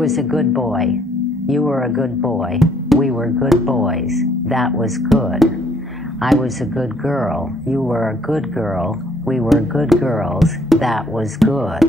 was a good boy. You were a good boy. We were good boys. That was good. I was a good girl. You were a good girl. We were good girls. That was good.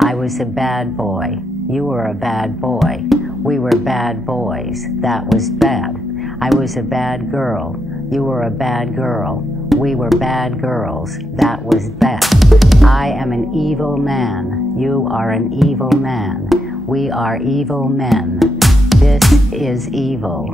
I was a bad boy. You were a bad boy. We were bad boys. That was bad. I was a bad girl. You were a bad girl. We were bad girls. That was bad. I am an evil man. You are an evil man. We are evil men. This is evil.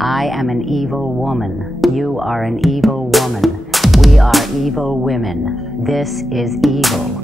I am an evil woman. You are an evil woman. We are evil women. This is evil.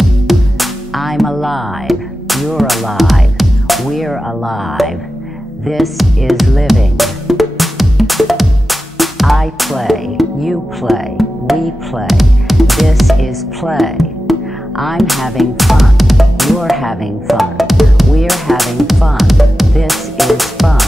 I'm alive. You're alive. We're alive. This is living. I play. You play. We play. This is play. I'm having fun. You're having fun. We're having fun. This is fun.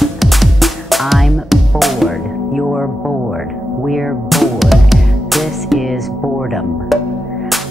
I'm bored. You're bored. We're bored. This is boredom.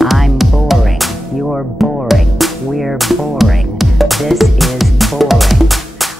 I'm boring. You're boring. We're boring. This is boring.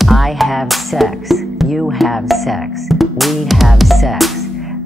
I have sex. You have sex. We have sex.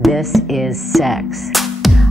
This is sex.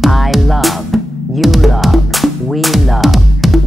I love. You love. We love.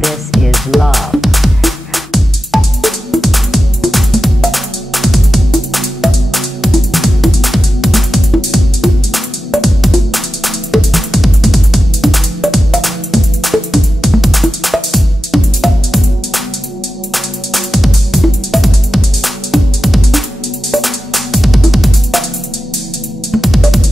This is love.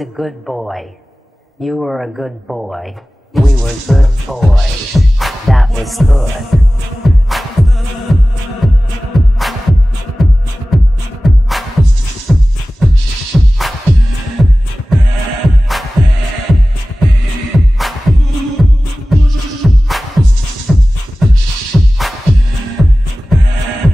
A good boy. You were a good boy. We were good boys. That was good.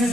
I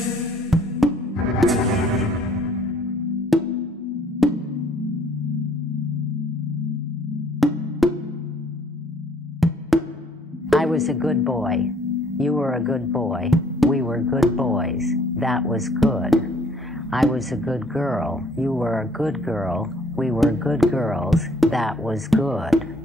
was a good boy. You were a good boy. We were good boys. That was good. I was a good girl. You were a good girl. We were good girls. That was good.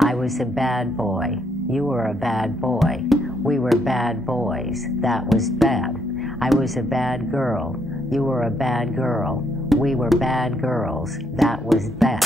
I was a bad boy. You were a bad boy. We were bad boys. That was bad. I was a bad girl. You were a bad girl. We were bad girls. That was bad.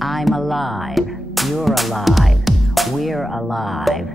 I'm alive. You're alive. We're alive.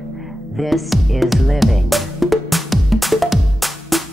This is living.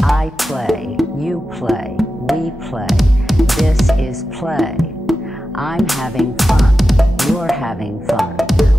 I play. You play. We play. This is play. I'm having fun. You're having fun.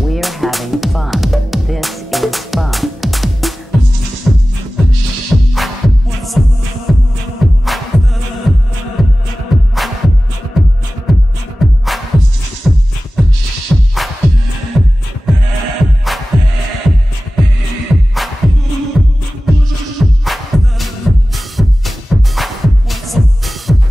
We're having fun. This is fun.